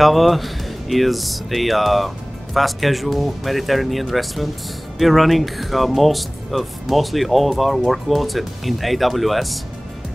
Cava is a uh, fast casual Mediterranean restaurant. We're running uh, most of mostly all of our workloads at, in AWS.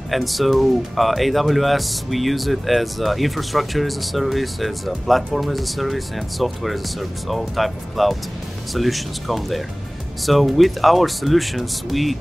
And so uh, AWS, we use it as uh, infrastructure as a service, as a platform as a service, and software as a service. All type of cloud solutions come there. So with our solutions, we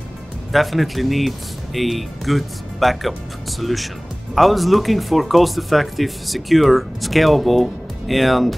definitely need a good backup solution. I was looking for cost-effective, secure, scalable, and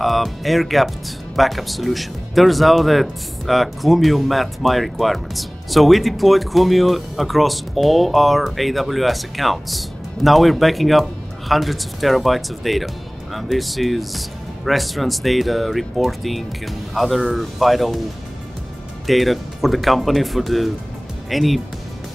um, air-gapped backup solution. Turns out that uh, met my requirements. So we deployed Clumio across all our AWS accounts. Now we're backing up hundreds of terabytes of data. And this is restaurants data, reporting, and other vital data for the company, for the any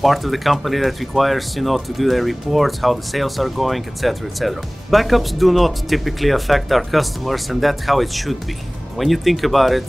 part of the company that requires you know to do their reports how the sales are going etc etc backups do not typically affect our customers and that's how it should be. When you think about it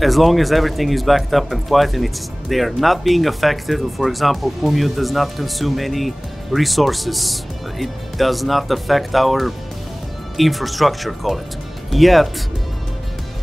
as long as everything is backed up and quiet and it's they are not being affected for example Clumio does not consume any resources. It does not affect our infrastructure call it. Yet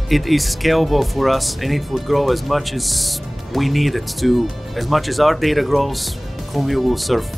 it is scalable for us and it would grow as much as we need it to as much as our data grows, Clumio will serve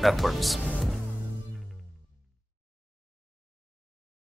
that purpose.